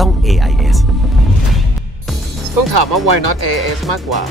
ต้อง AIS ต้องถามว่า why not AIS มากกว่า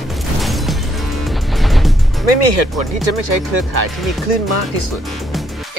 ไม่มีเหตุผลที่จะไม่ใช้เครือข่ายที่มีคลื่นมากที่สุด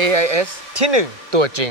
AIS ที่ 1 ตัวจริง